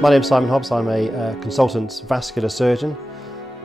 My name's Simon Hobbs, I'm a uh, consultant vascular surgeon.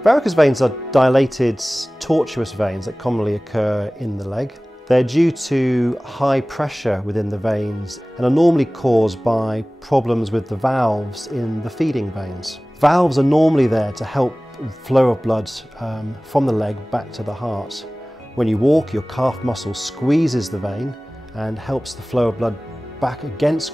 Varicose veins are dilated, tortuous veins that commonly occur in the leg. They're due to high pressure within the veins and are normally caused by problems with the valves in the feeding veins. Valves are normally there to help flow of blood um, from the leg back to the heart. When you walk, your calf muscle squeezes the vein and helps the flow of blood back against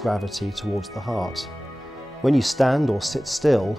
gravity towards the heart. When you stand or sit still,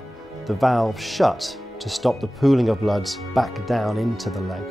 the valves shut to stop the pooling of blood back down into the leg.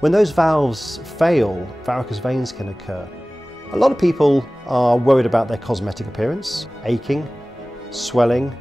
When those valves fail, varicose veins can occur. A lot of people are worried about their cosmetic appearance, aching, swelling,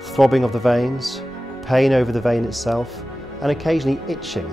throbbing of the veins, pain over the vein itself, and occasionally itching.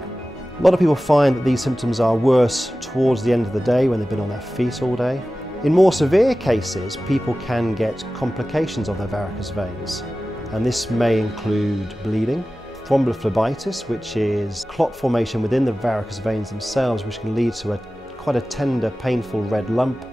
A lot of people find that these symptoms are worse towards the end of the day when they've been on their feet all day. In more severe cases, people can get complications of their varicose veins, and this may include bleeding, thrombophlebitis, which is clot formation within the varicose veins themselves, which can lead to a quite a tender, painful red lump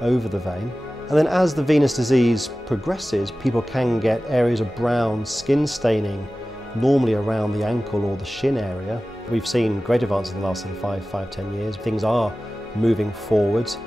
over the vein. And then as the venous disease progresses, people can get areas of brown skin staining, normally around the ankle or the shin area. We've seen great advances in the last sort of five, five, ten years. Things are moving forwards.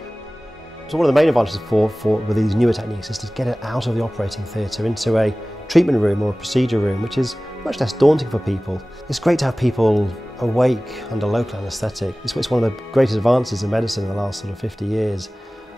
So one of the main advantages for, for with these newer techniques is to get it out of the operating theatre into a treatment room or a procedure room, which is much less daunting for people. It's great to have people awake under local anaesthetic. It's, it's one of the greatest advances in medicine in the last sort of 50 years.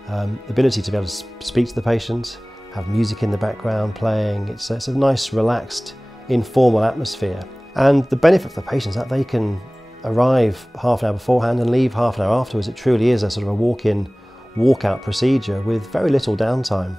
Um, the ability to be able to speak to the patient, have music in the background playing. It's, it's a nice, relaxed, informal atmosphere. And the benefit for the patients is that they can arrive half an hour beforehand and leave half an hour afterwards. It truly is a sort of a walk-in, walk-out procedure with very little downtime.